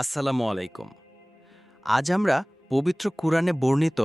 আসসালামু আলাইকুম। আজ আমরা পবিত্র কুরআনে বর্ণিত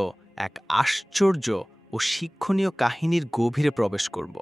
এক আশ্চর্য ও শিক্ষণীয় কাহিনীর গভীরে প্রবেশ করব।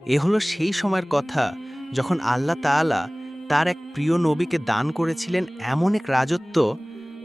এ হলো সেই সময়ের কথা যখন আল্লাহ তাআলা তার এক প্রিয় নবীকে দান করেছিলেন এমন এক রাজত্ব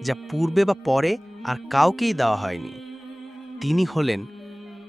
যা পূর্বে বা পরে আর কাউকেই দেওয়া হয়নি। তিনি হলেন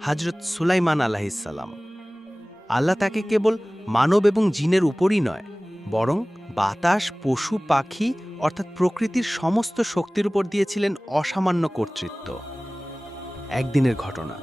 হজরত সুলাইমান আলাহিসাল্লাম আল্লাহ তাকে কেবল মানব এবং জিনের উপরই নয়, বরং বাতাস, পশু, পাখি অর্থাৎ প্রকৃতির সমস্ত শক্তির উপর দিয়েছিলেন অসামান্য কর্তৃত্ব। একদিনের ঘটনা।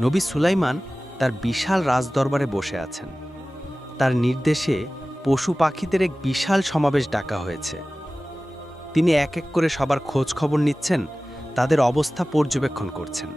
নবী সুলাইমান তার বিশাল রাজদরবারে বসে আছেন। তার নির্দেশে পশু পাখিদের এক বিশাল সমাবেশ ডাকা হয়েছে। তিনি এক এক করে সবার খোঁজ খবর নিচ্ছেন, তাদের অবস্থা পর্যবেক্ষণ করছেন।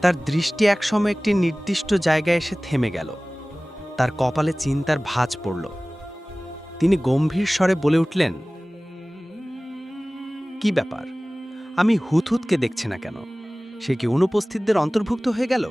তার দৃষ্টি একসময় একটি নির্দিষ্ট জায়গায় এসে থেমে গেল। তার কপালে চিন্তার ভাঁজ পড়ল। তিনি গম্ভীর স্বরে বলে উঠলেন কি ব্যাপার? আমি হুতহুতকে দেখছি না কেন? সে কি অনুপস্থিতদের অন্তর্ভুক্ত হয়ে গেল?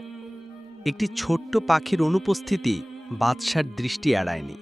একটি ছোট্ট পাখির অনুপস্থিতি বাদশার দৃষ্টি এড়ায়নি।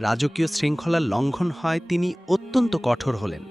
রাজকীয় শৃঙ্খলার লঙ্ঘন হয় তিনি অত্যন্ত কঠোর হলেন।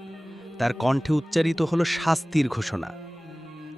তার কণ্ঠে উচ্চারিত হল শাস্তির ঘোষণা।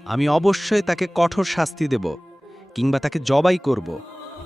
আমি অবশ্যই তাকে কঠোর শাস্তি দেব, কিংবা তাকে জবাই করব,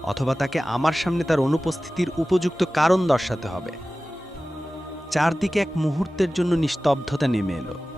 অথবা তাকে আমার সামনে তার অনুপস্থিতির উপযুক্ত কারণ দর্শাতে হবে। চারদিকে এক মুহূর্তের জন্য নিস্তব্ধতা নেমে এলো।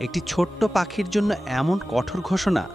একটি ছোট্ট পাখির জন্য এমন কঠোর ঘোষণা।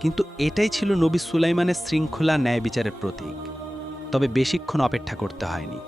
কিন্তু এটাই ছিল নবী সুলাইমানের শৃঙ্খলা ন্যায় বিচারের প্রতীক। তবে বেশিক্ষণ অপেক্ষা করতে হয়নি।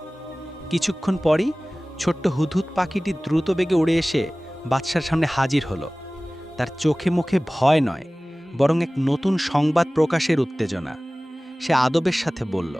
কিছুক্ষণ পরই ছোট্ট হুদহুদ পাখিটি দ্রুত বেগে উড়ে এসে বাদশার সামনে হাজির হলো। তার চোখে মুখে ভয় নয়, বরং এক নতুন সংবাদ প্রকাশের উত্তেজনা। সে আদবের সাথে বলল,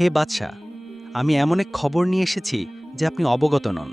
হে বাদশাহ, আমি এমন এক খবর নিয়ে এসেছি যে আপনি অবগত নন।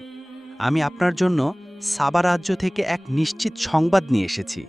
আমি আপনার জন্য সাবা রাজ্য থেকে এক নিশ্চিত সংবাদ নিয়ে এসেছি।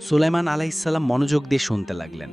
সুলাইমান আলাইসাল্লাম মনোযোগ দিয়ে শুনতে লাগলেন।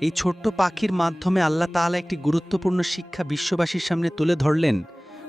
এই ছোট্ট পাখির মাধ্যমে আল্লাহ তাআলা একটি গুরুত্বপূর্ণ শিক্ষা বিশ্ববাসীর সামনে তুলে ধরলেন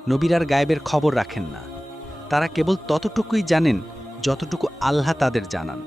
নবীরার গায়েবের খবর রাখেন না। তারা কেবল ততটুকুই জানেন, যতটুকু আল্লাহ তাদের জানান।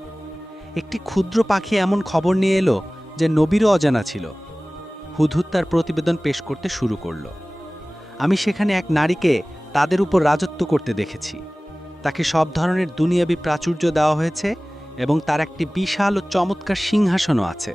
একটি ক্ষুদ্র পাখি এমন খবর নিয়ে এলো যে নবীরও অজানা ছিল। হুদহুদ তার প্রতিবেদন পেশ করতে শুরু করল। আমি সেখানে এক নারীকে তাদের উপর রাজত্ব করতে দেখেছি। তাকে সব ধরনের দুনিয়াবি প্রাচুর্য দেওয়া হয়েছে এবং তার একটি বিশাল ও চমৎকার সিংহাসনও আছে।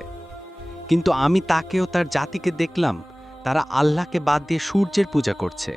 কিন্তু আমি তাকেও তার জাতিকে দেখলাম, তারা আল্লাহকে বাদ দিয়ে সূর্যের পূজা করছে।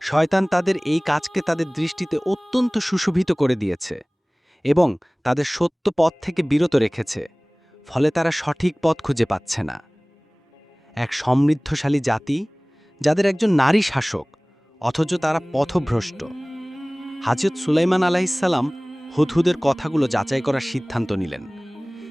শয়তান তাদের এই কাজকে তাদের দৃষ্টিতে অত্যন্ত সুশোভিত করে দিয়েছে এবং তাদের সত্য পথ থেকে বিরত রেখেছে, ফলে তারা সঠিক পথ খুঁজে পাচ্ছে না। এক সমৃদ্ধশালী জাতি, যাদের একজন নারী শাসক, অথচ তারা পথভ্রষ্ট। হাজরত সুলাইমান আলাইসাল্লাম হুদহুদের কথাগুলো যাচাই করার সিদ্ধান্ত নিলেন।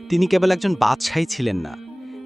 তিনি কেবল একজন বাদশাহী ছিলেন না,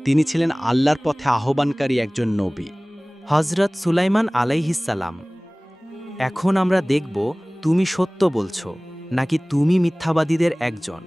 তিনি ছিলেন আল্লাহর পথে আহ্বানকারী একজন নবী। হজরত সুলাইমান আলাইহিসাল্লাম এখন আমরা দেখব তুমি সত্য বলছো, নাকি তুমি মিথ্যাবাদীদের একজন।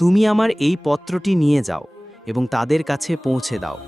তুমি আমার এই পত্রটি নিয়ে যাও এবং তাদের কাছে পৌঁছে দাও।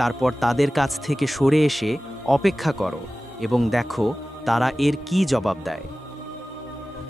তারপর তাদের কাছ থেকে সরে এসে অপেক্ষা করো এবং দেখো তারা এর কি জবাব দেয়।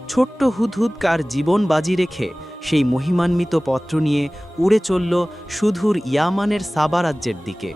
ছোট্ট হুদহুদ কার জীবন বাজি রেখে সেই মহিমান্বিত পত্র নিয়ে উড়ে চলল সুধুর ইয়ামানের সাবা রাজ্যের দিকে।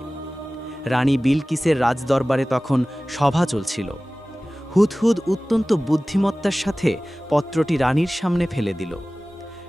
রানী বিলকিসের রাজদরবারে তখন সভা চলছিল। হুদহুদ অত্যন্ত বুদ্ধিমত্তার সাথে পত্রটি রানীর সামনে ফেলে দিল।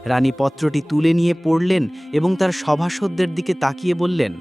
রানী পত্রটি তুলে নিয়ে পড়লেন এবং তার সভাসদদের দিকে তাকিয়ে বললেন,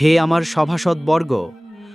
হে আমার সভাসদবর্গ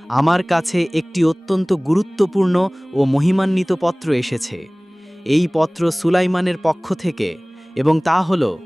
আমার কাছে একটি অত্যন্ত গুরুত্বপূর্ণ ও মহিমান্বিত পত্র এসেছে। এই পত্র সুলাইমানের পক্ষ থেকে, এবং তা হল,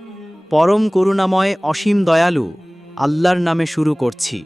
পরম করুণাময় অসীম দয়ালু, আল্লাহর নামে শুরু করছি।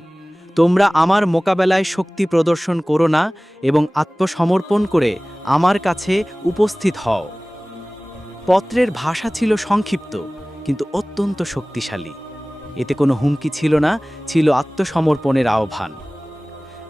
তোমরা আমার মোকাবেলায় শক্তি প্রদর্শন করো না এবং আত্মসমর্পণ করে আমার কাছে উপস্থিত হও। পত্রের ভাষা ছিল সংক্ষিপ্ত, কিন্তু অত্যন্ত শক্তিশালী। এতে কোনো হুমকি ছিল না, ছিল আত্মসমর্পণের আহ্বান।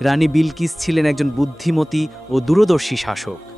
রানী বিলকিস ছিলেন একজন বুদ্ধিমতী ও দূরদর্শী শাসক।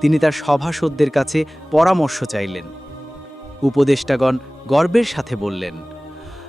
তিনি তার সভাসদদের কাছে পরামর্শ চাইলেন। উপদেষ্টাগণ গর্বের সাথে বললেন,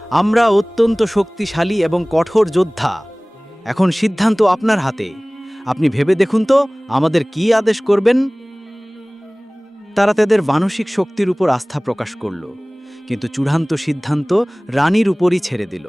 আমরা অত্যন্ত শক্তিশালী এবং কঠোর যোদ্ধা। এখন সিদ্ধান্ত আপনার হাতে। আপনি ভেবে দেখুন তো আমাদের কি আদেশ করবেন? তারা তাদের মানসিক শক্তির উপর আস্থা প্রকাশ করল, কিন্তু চূড়ান্ত সিদ্ধান্ত রানীর উপরই ছেড়ে দিল।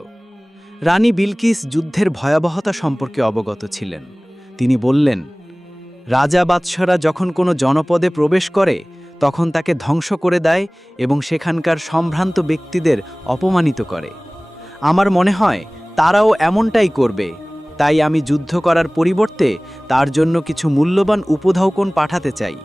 রানী বিলকিস যুদ্ধের ভয়াবহতা সম্পর্কে অবগত ছিলেন। তিনি বললেন রাজা বাদশারা যখন কোনো জনপদে প্রবেশ করে, তখন তাকে ধ্বংস করে দেয় এবং সেখানকার সম্ভ্রান্ত ব্যক্তিদের অপমানিত করে। আমার মনে হয়, তারাও এমনটাই করবে। তাই আমি যুদ্ধ করার পরিবর্তে তার জন্য কিছু মূল্যবান উপধাউকন পাঠাতে চাই।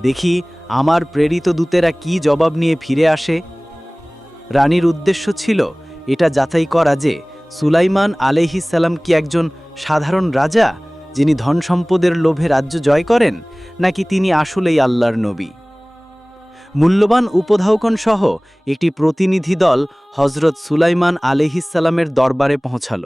দেখি, আমার প্রেরিত দূতেরা কি জবাব নিয়ে ফিরে আসে। রানীর উদ্দেশ্য ছিল, এটা যাচাই করা যে, সুলাইমান আলাইহিসাল্লাম কি একজন সাধারণ রাজা যিনি ধন সম্পদের লোভে রাজ্য জয় করেন, নাকি তিনি আসলেই আল্লাহর নবী? মূল্যবান উপধাউকন সহ একটি প্রতিনিধি দল হজরত সুলাইমান আলিহিসাল্লামের দরবারে পৌঁছাল।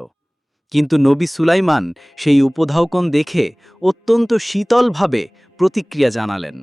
কিন্তু নবী সুলাইমান সেই উপধাউকন দেখে অত্যন্ত শীতলভাবে প্রতিক্রিয়া জানালেন।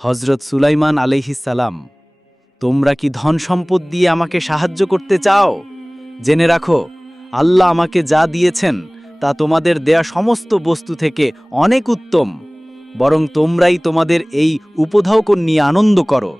হজরত সুলাইমান আলিহিসাল্লাম তোমরা কি ধন সম্পদ দিয়ে আমাকে সাহায্য করতে চাও? জেনে রাখো, আল্লাহ আমাকে যা দিয়েছেন তা তোমাদের দেয়া সমস্ত বস্তু থেকে অনেক উত্তম। বরং তোমরাই তোমাদের এই উপধাউকন নিয়ে আনন্দ করো।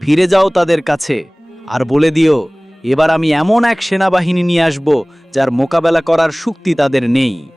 ফিরে যাও তাদের কাছে। আর বলে দিও, এবার আমি এমন এক সেনাবাহিনী নিয়ে আসব যার মোকাবেলা করার শক্তি তাদের নেই।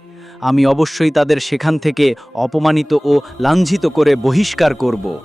আমি অবশ্যই তাদের সেখান থেকে অপমানিত ও লাঞ্ছিত করে বহিষ্কার করব।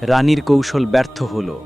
রানীর কৌশল ব্যর্থ হল।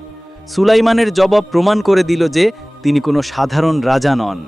সুলাইমানের জবাব প্রমাণ করে দিল যে তিনি কোনো সাধারণ রাজা নন।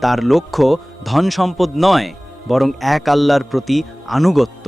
তার লক্ষ্য ধন সম্পদ নয়, বরং এক আল্লাহর প্রতি আনুগত্য।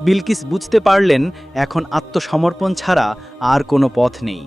বিলকিস বুঝতে পারলেন, এখন আত্মসমর্পণ ছাড়া আর কোনো পথ নেই।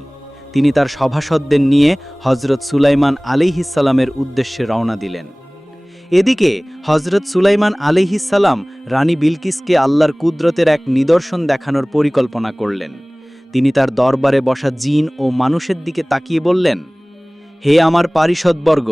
তিনি তার সভাসদদের নিয়ে হজরত সুলাইমান আলিহিসাল্লামের উদ্দেশ্যে রওনা দিলেন। এদিকে হজরত সুলাইমান আলিহিসাল্লাম রানী বিলকিসকে আল্লাহর কুদরতের এক নিদর্শন দেখানোর পরিকল্পনা করলেন। তিনি তার দরবারে বসা জিন ও মানুষের দিকে তাকিয়ে বললেন, হে আমার পারিষদবর্গ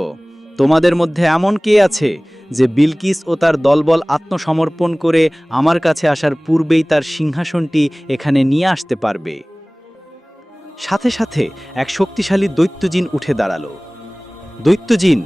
তোমাদের মধ্যে এমন কে আছে যে বিলকিস ও তার দলবল আত্মসমর্পণ করে আমার কাছে আসার পূর্বেই তার সিংহাসনটি এখানে নিয়ে আসতে পারবে? সাথে সাথে এক শক্তিশালী দৈত্যজিন উঠে দাঁড়াল। দৈত্যজিন,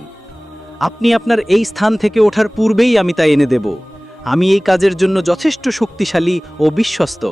আপনি আপনার এই স্থান থেকে ওঠার পূর্বেই আমি তা এনে দেব। আমি এই কাজের জন্য যথেষ্ট শক্তিশালী ও বিশ্বস্ত।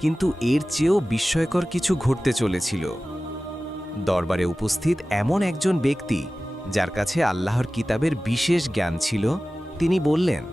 কিন্তু এর চেয়েও বিস্ময়কর কিছু ঘটতে চলেছিল। দরবারে উপস্থিত এমন একজন ব্যক্তি যার কাছে আল্লাহর কিতাবের বিশেষ জ্ঞান ছিল, তিনি বললেন,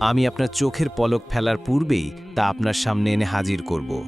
আমি আপনার চোখের পলক ফেলার পূর্বেই তা আপনার সামনে এনে হাজির করব।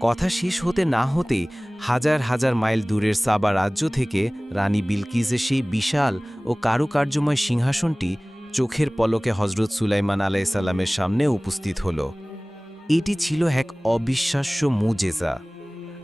কথা শেষ হতে না হতেই হাজার হাজার মাইল দূরের সাবা রাজ্য থেকে রানী বিলকিজের সেই বিশাল ও কারুকার্যময় সিংহাসনটি চোখের পলকে হজরত সুলাইমান আলাইসাল্লামের সামনে উপস্থিত হল। এটি ছিল এক অবিশ্বাস্য মুজেজা।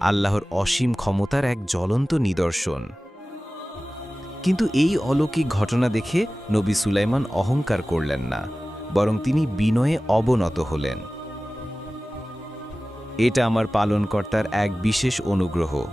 আল্লাহর অসীম ক্ষমতার এক জ্বলন্ত নিদর্শন। কিন্তু এই অলৌকিক ঘটনা দেখে নবী সুলাইমান অহংকার করলেন না, বরং তিনি বিনয়ে অবনত হলেন। এটা আমার পালনকর্তার এক বিশেষ অনুগ্রহ।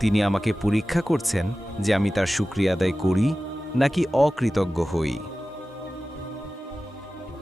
তিনি আমাকে পরীক্ষা করছেন যে আমি তার শুক্রিয়া আদায় করি নাকি অকৃতজ্ঞ হই।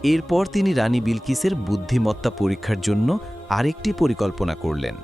এরপর তিনি রানী বিলকিসের বুদ্ধিমত্তা পরীক্ষার জন্য আরেকটি পরিকল্পনা করলেন।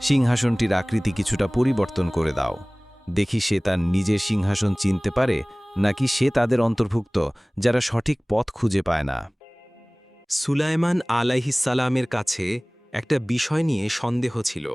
সিংহাসনটির আকৃতি কিছুটা পরিবর্তন করে দাও। দেখি সে তার নিজের সিংহাসন চিনতে পারে, নাকি সে তাদের অন্তর্ভুক্ত, যারা সঠিক পথ খুঁজে পায় না। সুলাইমান আলাইহিসালামের কাছে একটা বিষয় নিয়ে সন্দেহ ছিল।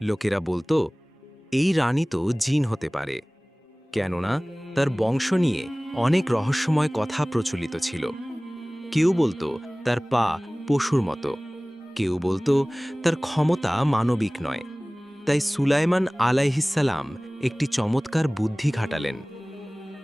লোকেরা বলতো, এই রানী তো জিন হতে পারে। কেননা, তার বংশ নিয়ে অনেক রহস্যময় কথা প্রচলিত ছিল। কেউ বলতো, তার পা পশুর মতো। কেউ বলতো, তার ক্ষমতা মানবিক নয়। তাই সুলাইমান আলাইহিসাল্লাম একটি চমৎকার বুদ্ধি ঘাটালেন।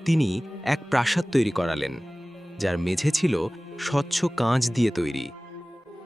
তিনি এক প্রাসাদ তৈরি করালেন, যার মেঝে ছিল স্বচ্ছ কাঁচ দিয়ে তৈরি।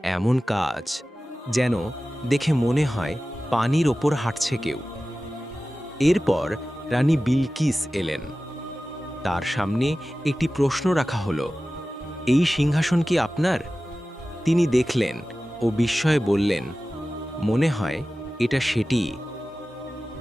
এমন কাজ যেন দেখে মনে হয় পানির ওপর হাঁটছে কেউ। এরপর রানী বিলকিস এলেন। তার সামনে একটি প্রশ্ন রাখা হলো, এই সিংহাসন কি আপনার? তিনি দেখলেন ও বিস্ময়ে বললেন, মনে হয় এটা সেটি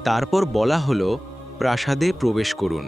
তারপর বলা হলো, প্রাসাদে প্রবেশ করুন।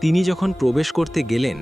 তিনি যখন প্রবেশ করতে গেলেন,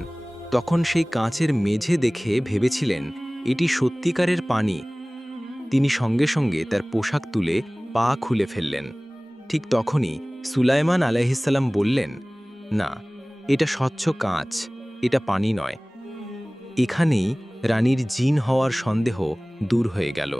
তখন সেই কাঁচের মেঝে দেখে ভেবেছিলেন, এটি সত্যিকারের পানি। তিনি সঙ্গে সঙ্গে তার পোশাক তুলে পা খুলে ফেললেন। ঠিক তখনই সুলাইমান আলাইহিসাল্লাম বললেন, না, এটা স্বচ্ছ কাঁচ, এটা পানি নয়। এখানেই রানীর জিন হওয়ার সন্দেহ দূর হয়ে গেল।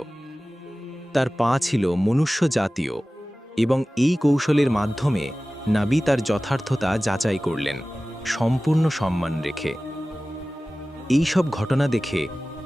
তার পা ছিল মনুষ্য জাতীয় এবং এই কৌশলের মাধ্যমে নাবি তার যথার্থতা যাচাই করলেন, সম্পূর্ণ সম্মান রেখে। এই সব ঘটনা দেখে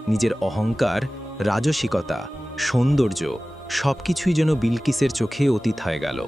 নিজের অহংকার, রাজসিকতা, সৌন্দর্য সবকিছুই যেন বিলকিসের চোখে অতীত হয়ে গেল।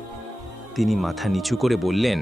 তিনি মাথা নিচু করে বললেন,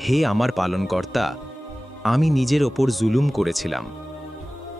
হে আমার পালনকর্তা, আমি নিজের ওপর জুলুম করেছিলাম।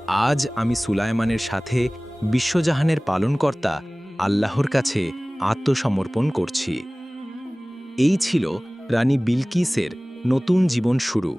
আজ আমি সুলাইমানের সাথে বিশ্বজাহানের পালনকর্তা আল্লাহর কাছে আত্মসমর্পণ করছি। এই ছিল রানী বিলকিসের নতুন জীবন শুরু।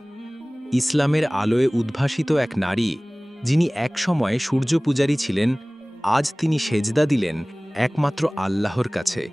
ইসলামের আলোয় উদ্ভাসিত এক নারী, যিনি একসময় সূর্য পূজারী ছিলেন, আজ তিনি সেজদা দিলেন একমাত্র আল্লাহর কাছে।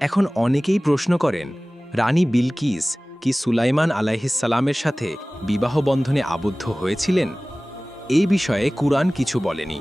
এখন অনেকেই প্রশ্ন করেন, রানী বিলকিস কি সুলাইমান আলাইহিসালামের সাথে বিবাহ বন্ধনে আবদ্ধ হয়েছিলেন? এই বিষয়ে কুরআন কিছু বলেনি।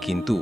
কিন্তু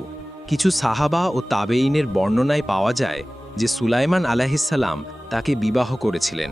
কিছু সাহাবা ও তাবেইনের বর্ণনায় পাওয়া যায় যে সুলাইমান আলাইহিসাল্লাম তাকে বিবাহ করেছিলেন।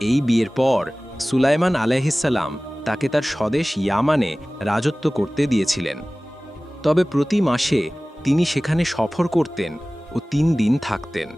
এই বিয়ের পর সুলাইমান আলাইহিসাল্লাম তাকে তার স্বদেশ ইয়ামানে রাজত্ব করতে দিয়েছিলেন। তবে প্রতি মাসে তিনি সেখানে সফর করতেন ও তিন দিন থাকতেন।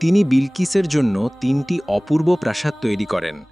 তিনি বিলকিসের জন্য তিনটি অপূর্ব প্রাসাদ তৈরি করেন,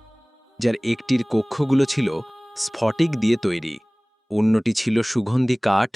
যার একটির কক্ষগুলো ছিল স্ফটিক দিয়ে তৈরি। অন্যটি ছিল সুগন্ধি কাঠ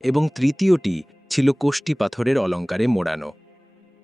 এবং তৃতীয়টি ছিল কোষ্টি পাথরের অলঙ্কারে মোড়ানো।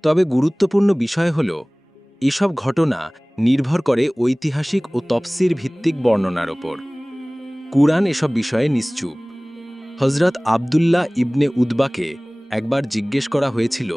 তবে গুরুত্বপূর্ণ বিষয় হল, এসব ঘটনা নির্ভর করে ঐতিহাসিক ও তফসির ভিত্তিক বর্ণনার ওপর। কুরআন এসব বিষয়ে নিশ্চুপ। হজরত আবদুল্লাহ ইবনে উদ্বাকে একবার জিজ্ঞেস করা হয়েছিল,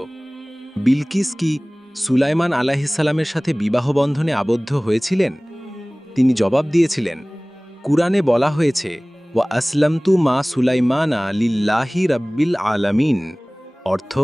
বিলকিস কি সুলাইমান আলাহিসাল্লামের সাথে বিবাহ বন্ধনে আবদ্ধ হয়েছিলেন? তিনি জবাব দিয়েছিলেন, কুরআনে বলা হয়েছে ওয়া আসলামতু মা সুলাইমানা লিল্লাহি রাব্বিল আলামিন। অর্থ,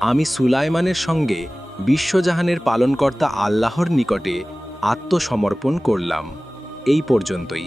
আমি সুলাইমানের সঙ্গে বিশ্বজাহানের পালনকর্তা আল্লাহর নিকটে আত্মসমর্পণ করলাম। এই পর্যন্তই।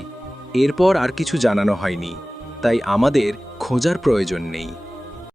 এরপর আর কিছু জানানো হয়নি, তাই আমাদের খোঁজার প্রয়োজন নেই।